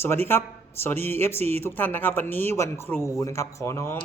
สวัสดีครับ สวัสดี FC ทุกท่านนะครับ วันนี้วันครูนะครับ ขอน้อม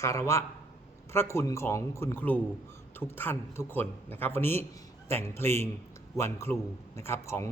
คารวะพระคุณของคุณครูทุกท่านทุกคนนะครับ วันนี้แต่งเพลงวันครูนะครับของ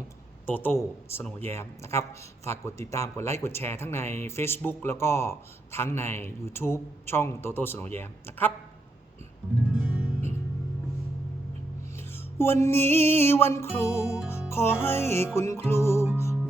โตโต้สโนแยมนะครับ ฝากกดติดตามกดไลค์กดแชร์ทั้งใน Facebook แล้วก็ทั้งใน YouTube ช่องโตโต้สโนแยมนะครับ วันนี้วันครู ขอให้คุณครู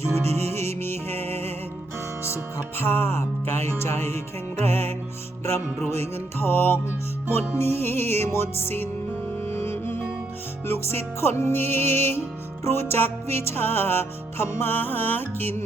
อยู่ดีมีแหงสุขภาพกายใจแข็งแรง ร่ำรวยเงินทอง หมดหนี้หมดสิน ลูกศิษย์คนนี้ รู้จักวิชาทำมากิน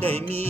ได้มี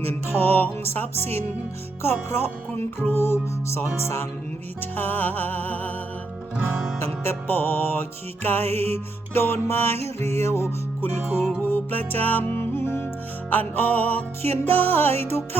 เงินทองทรัพย์สิน ก็เพราะคุณครูสอนสั่งวิชา ตั้งแต่ปอขี้ไก่โดนไม้เรียว คุณ ประจำ อ่านออกเขียนได้ทุกค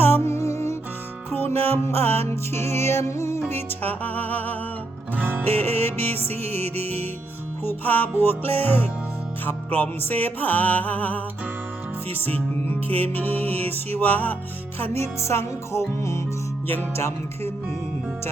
ำ ครูนำอ่านเขียนวิชา A B C D ครูพาบวกเลข ขับกล่อมเสพาฟิสิกส์เคมีชีวะ คณิตสังคม ยังจำขึ้นใจ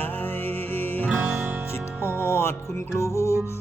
คิดฮอดคุณครู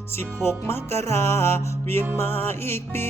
16 มกราเวียนมาอีกปี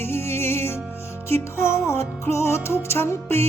คิดฮอดครูทุกชั้นปี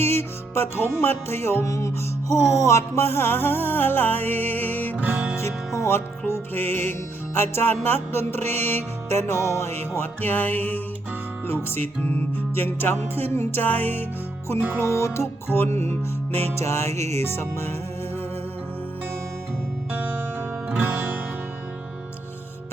ประถมมัธยมฮอดมหาลัย คิดฮอดครูเพลง อาจารย์นักดนตรี แต่น้อยฮอดใหญ่ลูกศิษย์ยังจำขึ้นใจ คุณครูทุกคนในใจเสมอ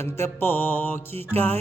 ตั้งแต่ปอขี้ไก่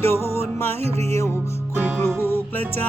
โดนไม้เรียว คุณครูประจ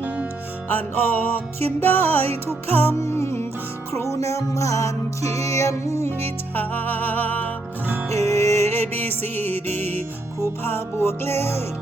ำ อ่านออกเขียนได้ทุกคำ ครูนำอ่านเขียนวิชา A B C D ครูพาบวกเลข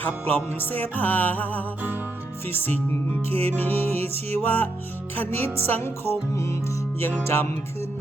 ขับกล่อมเสพาฟิสิกส์เคมีชีวะ คณิตสังคม ยังจำขึ้น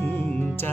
ใจ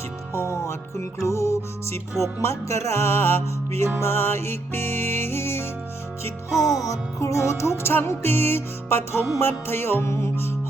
คิดฮอดคุณครู 16 มกราเวียนมาอีกปี คิดฮอดครูทุกชั้นปีปฐมมัธยม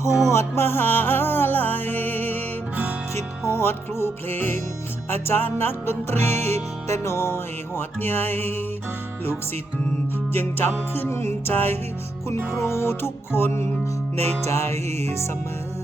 ฮอดมหาลัย คิดฮอดครูเพลง อาจารย์นักดนตรี แต่น้อยฮอดใหญ่ลูกศิษย์ยังจำขึ้นใจ คุณครูทุกคนในใจเสมอ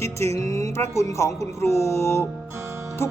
คิดถึงพระคุณของคุณครู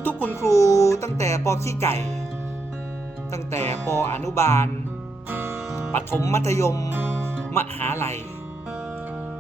ทุกๆคุณครูตั้งแต่ปอขี้ไก่ ตั้งแต่ปออนุบาลปฐมมัธยมมหาลัย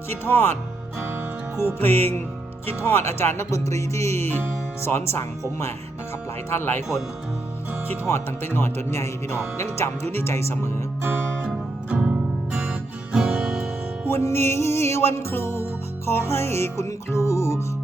คิดทอดครูเพลง คิดทอดอาจารย์นักดนตรีที่สอนสั่งผมมานะครับหลายท่านหลายคน คิดทอดตั้งแต่หน่อยจนใหญ่พี่น้องยังจำอยู่ในใจเสมอ วันนี้วันครู ขอให้คุณครู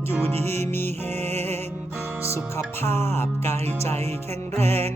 อยู่ดีมีแหงสุขภาพกายใจแข็งแรง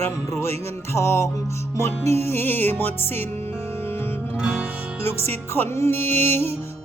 ร่ำรวยเงินทอง หมดหนี้หมดสิน ลูกศิษย์คนนี้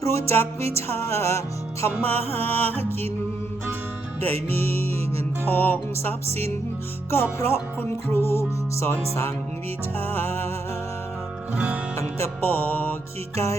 รู้จักวิชาทำมาหากิน ได้มีเงินทองทรัพย์สิน ก็เพราะคุณครูสอนสั่งวิชา แต่ปอขี้ไก่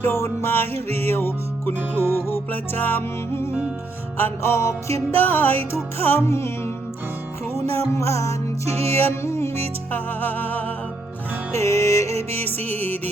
โดนไม้เรียว คุณครูประจำ อ่านออกเขียนได้ทุกคำ ครูนำอ่านเขียนวิชา A B C D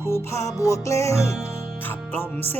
ครูพาบวกเลข ขับกล่อมเส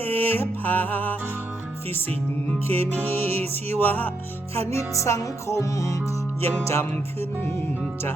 พา ฟิสิกส์เคมีชีวะ คณิตสังคม ยังจำขึ้นใจ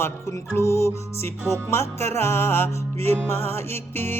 อดคุณครู 16 มกราเวียนมาอีกปี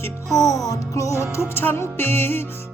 คิดฮอดครูทุกชั้นปี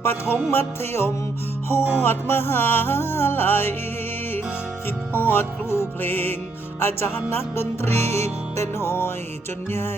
ปฐมมัธยมฮอดมหาลัย คิดฮอดครูเพลง อาจารย์นักดนตรี แต่น้อยจนใหญ่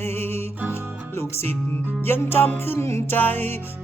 ลูกศิษย์ยังจำขึ้นใจ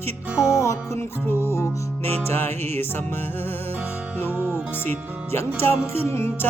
คิดฮอดคุณครูในใจเสมอ กศิษย์ยังจำขึ้นใจ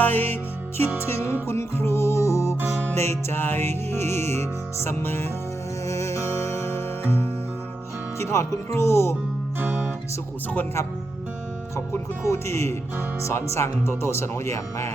คิดถึงคุณครูในใจเสมอ คิดฮอดคุณครู สุขุสุคนครับ ขอบคุณคุณครูที่สอนสั่งโตโตสโนว์แยมมา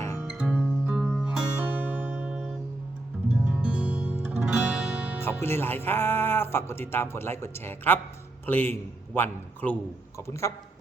ขอบคุณหลาย ๆ ครับ ฝากกดติดตาม กดไลค์ กดแชร์ครับ เพลงวันครู ขอบคุณครับ